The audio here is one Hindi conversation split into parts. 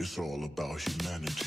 It's all about humanity.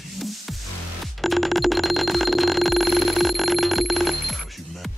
Human-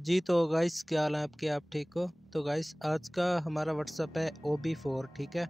जी तो गाइस क्या हाल है आपके? आप ठीक हो? तो गाइस आज का हमारा व्हाट्सअप है ओ बी फोर ठीक है?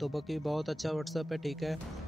तो बाकी बहुत अच्छा व्हाट्सअप है, ठीक है?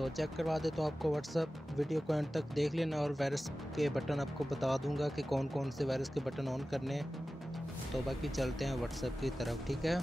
तो चेक करवा दे तो आपको व्हाट्सअप वीडियो को एंड तक देख लेना और वायरस के बटन आपको बता दूँगा कि कौन कौन से वायरस के बटन ऑन करने हैं। तो बाकी चलते हैं व्हाट्सअप की तरफ़ ठीक है?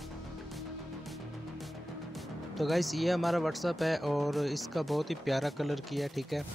तो गाइस ये हमारा व्हाट्सअप है और इसका बहुत ही प्यारा कलर किया है ठीक है?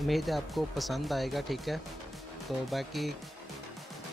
उम्मीद है आपको पसंद आएगा ठीक है? तो बाकी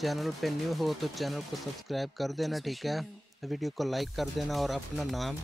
चैनल पे न्यू हो तो चैनल को सब्सक्राइब कर देना ठीक है? वीडियो को लाइक कर देना और अपना नाम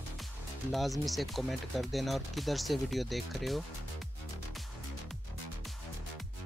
लाजमी से कमेंट कर देना और किधर से वीडियो देख रहे हो,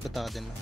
बता देना।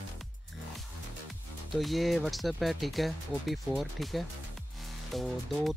तो ये व्हाट्सएप है, ठीक है? ओ पी फोर ठीक है? तो दो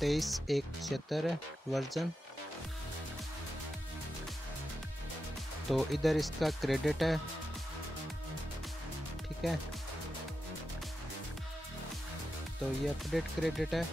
तेईस एक छिहत्तर है वर्जन तो इधर इसका क्रेडिट है, ठीक है? तो ये अपडेट क्रेडिट है।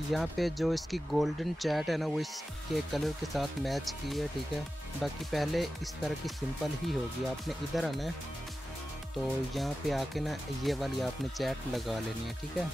यहाँ पे जो इसकी गोल्डन चैट है ना, वो इसके कलर के साथ मैच की है, ठीक है? बाकी पहले इस तरह की सिंपल ही होगी। आपने इधर आना है तो यहाँ पे आके ना ये वाली आपने चैट लगा लेनी है, ठीक है?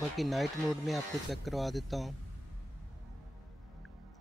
बाकी नाइट मोड में आपको चेक करवा देता हूँ।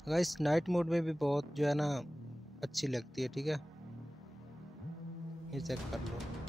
गाइस नाइट मोड में भी बहुत जो है ना, अच्छी लगती है, ठीक है? ये चेक कर लो।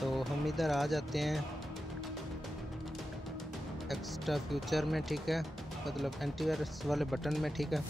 तो हम इधर आ जाते हैं। एक्स्ट्रा फ्यूचर में ठीक है? मतलब एंटीवायरस वाले बटन में ठीक है?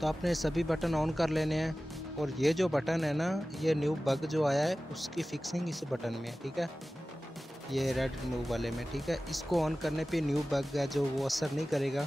तो आपने सभी बटन ऑन कर लेने हैं। और ये जो बटन है ना ये न्यू बग जो आया है उसकी फिक्सिंग इस बटन में है ठीक है? ये रेड न्यू वाले में ठीक है? इसको ऑन करने पे न्यू बग है जो वो असर नहीं करेगा।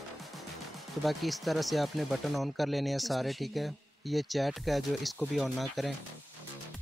तो बाकी इस तरह से आपने बटन ऑन कर लेने हैं सारे ठीक है? ये चैट का है जो इसको भी ऑन ना करें।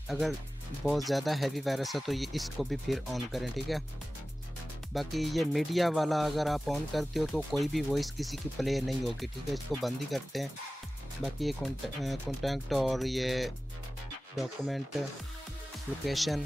अगर बहुत ज़्यादा हैवी वायरस है तो ये इसको भी फिर ऑन करें, ठीक है? बाकी ये मीडिया वाला अगर आप ऑन करते हो तो कोई भी वॉइस किसी की प्ले नहीं होगी, ठीक है? इसको बंद ही करते हैं। बाकी ये कॉन्टैक्ट और ये डॉक्यूमेंट लोकेशन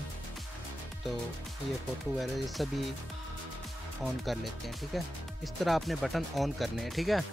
तो ये फ़ोटो वगैरह, ये सभी ऑन कर लेते हैं, ठीक है? इस तरह आपने बटन ऑन करने हैं, ठीक है?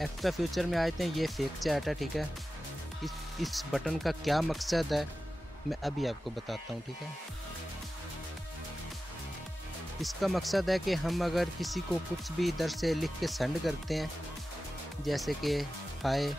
एक्स्ट्रा फ्यूचर में आते हैं ये फेक चैट है, ठीक है? इस इस बटन का क्या मकसद है? मैं अभी आपको बताता हूँ, ठीक है? इसका मकसद है कि हम अगर किसी को कुछ भी इधर से लिख के सेंड करते हैं, जैसे कि, हाय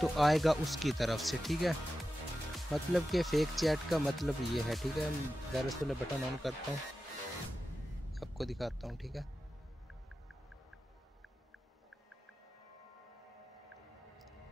तो आएगा उसकी तरफ़ से, ठीक है? मतलब कि फेक चैट का मतलब ये है, ठीक है? दरअसल वाले बटन ऑन करता हूँ। आपको दिखाता हूँ, ठीक है?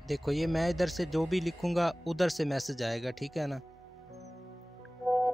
देखो, ये मैं इधर से जो भी लिखूँगा, उधर से मैसेज आएगा, ठीक है ना?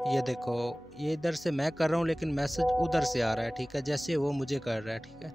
ये देखो, ये इधर से मैं कर रहा हूँ, लेकिन मैसेज उधर से आ रहा है, ठीक है? जैसे वो मुझे कर रहा है, ठीक है?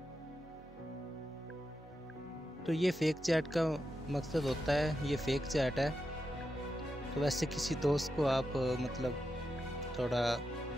तो ये फेक चैट का मकसद होता है, ये फेक चैट है। तो वैसे किसी दोस्त को आप मतलब थोड़ा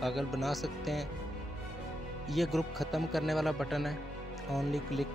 पागल बना सकते हैं। ये ग्रुप ख़त्म करने वाला बटन है only click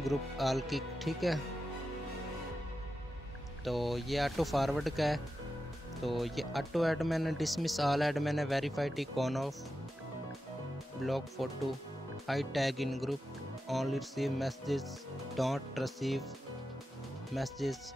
group all kick ठीक है? तो ये ऑटो फॉरवर्ड का है। तो ये auto admin dismiss all admin है verify tick on off block photo I tag in group only receive messages don't receive messages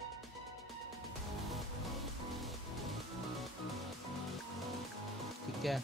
ठीक है।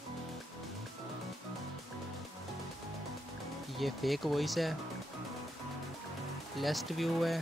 ये फेक वॉइस है। लेस्ट व्यू है।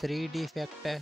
थ्री डी इफ़ेक्ट है।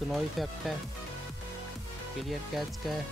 स्नो इफ़ेक्ट है। क्लियर कैच का है।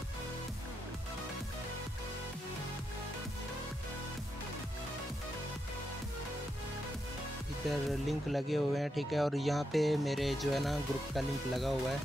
इधर लिंक लगे हुए हैं, ठीक है, और यहाँ पे मेरे जो है ना ग्रुप का लिंक लगा हुआ है।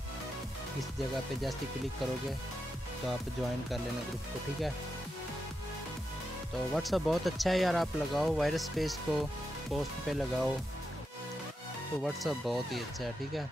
इस जगह पे जैसे क्लिक करोगे तो आप ज्वाइन कर लेना ग्रुप को, ठीक है। तो व्हाट्सअप बहुत अच्छा है यार, आप लगाओ वायरस पे इसको पोस्ट पे लगाओ। तो व्हाट्सअप बहुत ही अच्छा है, ठीक है।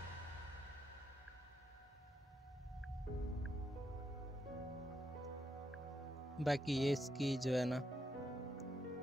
बाकी ये इसकी जो है ना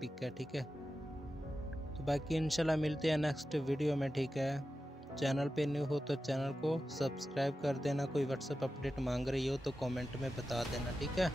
पिक है, ठीक है? तो बाकी इंशाल्लाह मिलते हैं नेक्स्ट वीडियो में, ठीक है? चैनल पे न्यू हो तो चैनल को सब्सक्राइब कर देना, कोई व्हाट्सअप अपडेट मांग रही हो तो कमेंट में बता देना, ठीक है?